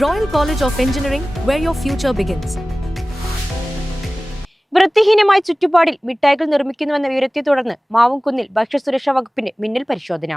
Royal College of Engineering, where your future begins. വൃത്തിഹീനമായ ചുറ്റുപാടിൽ മിഠായികൾ നിർമ്മിക്കുന്നുവെന്ന വിവരത്തെ തുടർന്ന് മാവുംകുന്നിൽ ഭക്ഷ്യസുരക്ഷാ വകുപ്പിന്റെ മിന്നൽ പരിശോധന.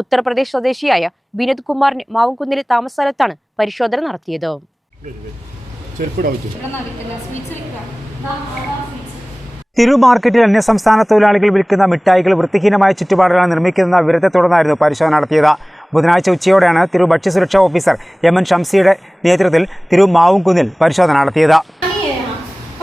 ഉത്തർപ്രദേശ് സ്വദേശിയായ വിനോദ് കുമാറിന് മാവുംകുന്നിലെ താമസസ്ഥലത്താണ് പരിശോധന നടത്തിയത്. തിരു മാർക്കറ്റിൽ അന്യസംസ്ഥാന തൊഴിലാളികൾ വിൽക്കുന്ന മിഠായികൾ വൃത്തിഹീനമായ ചുറ്റുപാടുകളാണ് നിർമ്മിക്കുന്ന വിവരത്തെ തുടർന്നായിരുന്നു പരിശോധന നടത്തിയത് ബുധനാഴ്ച ഉച്ചയോടെയാണ് തിരു ഭക്ഷ്യസുരക്ഷാ ഓഫീസർ എം എൻ ഷംസിയുടെ നേതൃത്വത്തിൽ തിരു മാവുംകുന്നിൽ പരിശോധന നടത്തിയത് पानी है यहाँ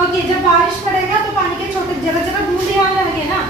ओके जब बारिश पड़ेगा तो पानी के छोटे जरा जरा बूंदे आ रहेंगे ना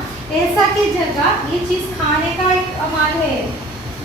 ऐसा की जगह ये चीज खाने का एक अमाल है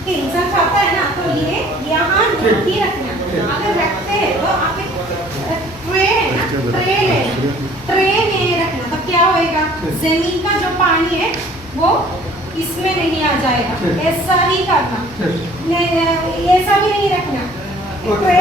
कि इंसान खाता है ना तो ये यहाँ नहीं रखना अगर रखते हैं तो आप एक ट्रे है ना ट्रे है ट्रे जमीन का जो पानी है वो इसमें नहीं आ जाएगा ऐसा ही करना नहीं ऐसा भी नहीं रखना ट्रे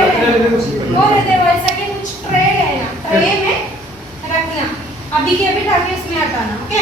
वो रहते वैसा के कुछ ट्रे है ना ट्रे में रखना अभी के अभी ढाके उसमें हटाना ओके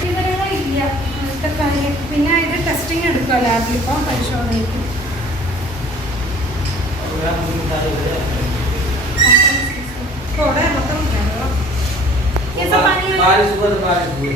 വിവരങ്ങൾ ഇല്ല ഇന്നത്തെ കാര്യം പിന്നെ ഇത് ടെസ്റ്റിംഗ് എടുക്കുക ലാബിൽ ഇപ്പോൾ പരിശോധനയ്ക്ക് तो बारिश हुई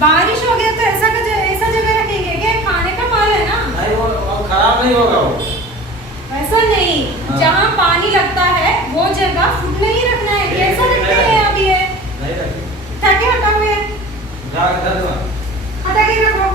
बारिश हो गया तो ऐसा का ज- ऐसा जगह रखेंगे क्या खाने का माल है ना नहीं वो वो खराब नहीं होगा वो वैसा नहीं हाँ। जहाँ पानी लगता है वो जगह फूड नहीं रखना है कैसा रखते हैं अभी ये नहीं रखी ताकि हटा हुए उठा के धर दो हटा के रखो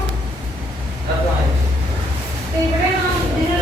धर दो है तो इधर हम इधर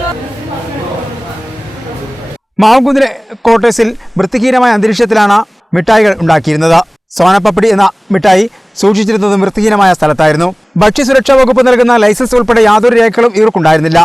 മാവുംകുന്നിലെ ക്വാർട്ടേഴ്സിൽ വൃത്തിഹീനമായ അന്തരീക്ഷത്തിലാണ് മിഠായികൾ ഉണ്ടാക്കിയിരുന്നത് സോനപ്പപ്പടി എന്ന മിഠായി സൂക്ഷിച്ചിരുന്നത് വൃത്തിഹീനമായ സ്ഥലത്തായിരുന്നു. ഭക്ഷ്യസുരക്ഷാ വകുപ്പ് നൽകുന്ന ലൈസൻസ് ഉൾപ്പെടെ യാതൊരു രേഖകളും ഇവർക്കുണ്ടായിരുന്നില്ല.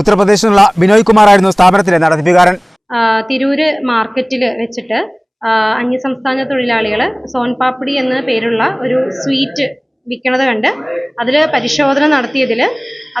ഉത്തർപ്രദേശിൽ നിന്നുള്ള ബിനോയ് കുമാർ ആയിരുന്നു സ്ഥാപനത്തിലെ നടത്തിപ്പുകാരൻ. തിരൂര് മാർക്കറ്റിൽ വെച്ചിട്ട് അന്യസംസ്ഥാന തൊഴിലാളികൾ സോൻപാപ്പിടി എന്ന പേരുള്ള ഒരു സ്വീറ്റ് വിൽക്കണത് കണ്ട് അതിൽ പരിശോധന നടത്തിയതിൽ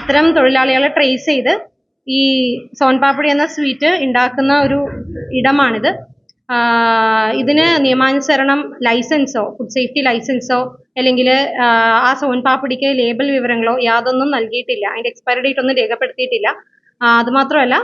അത്തരം തൊഴിലാളികളെ ട്രേസ് ചെയ്ത് ഈ സോൻപാപ്പിടി എന്ന സ്വീറ്റ് ഉണ്ടാക്കുന്ന ഒരു ഇടമാണിത്. ഇതിന് നിയമാനുസരണം ലൈസൻസോ ഫുഡ് സേഫ്റ്റി ലൈസൻസോ അല്ലെങ്കിൽ ആ സോൻപാപ്പിടിക്ക് ലേബൽ വിവരങ്ങളോ യാതൊന്നും നൽകിയിട്ടില്ല. അതിന്റെ എക്സ്പയറി ഡേറ്റ് ഒന്നും രേഖപ്പെടുത്തിയിട്ടില്ല. അതുമാത്രമല്ല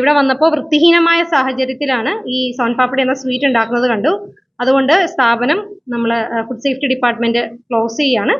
ഇവിടെ വന്നപ്പോൾ വൃത്തിഹീനമായ സാഹചര്യത്തിലാണ് ഈ സോൻപാപ്പടി എന്ന സ്വീറ്റ് ഉണ്ടാക്കുന്നത് കണ്ടു. അതുകൊണ്ട് സ്ഥാപനം നമ്മൾ ഫുഡ് സേഫ്റ്റി ഡിപ്പാർട്ട്മെന്റ് ക്ലോസ് ചെയ്യാണ്.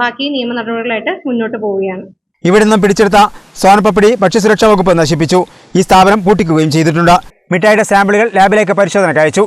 ബാക്കി നിയമ നടപടികളായിട്ട് മുന്നോട്ട് പോവുകയാണ്. ഇവിടെ നിന്നും പിടിച്ചെടുത്ത സോനപ്പപ്പടി ഭക്ഷ്യസുരക്ഷാ വകുപ്പ് നശിപ്പിച്ചു. ഈ സ്ഥാപനം പൂട്ടിക്കുകയും ചെയ്തിട്ടുണ്ട്. മിഠായിയുടെ സാമ്പിളുകൾ ലാബിലേക്ക് പരിശോധനയ്ക്ക് അയച്ചു.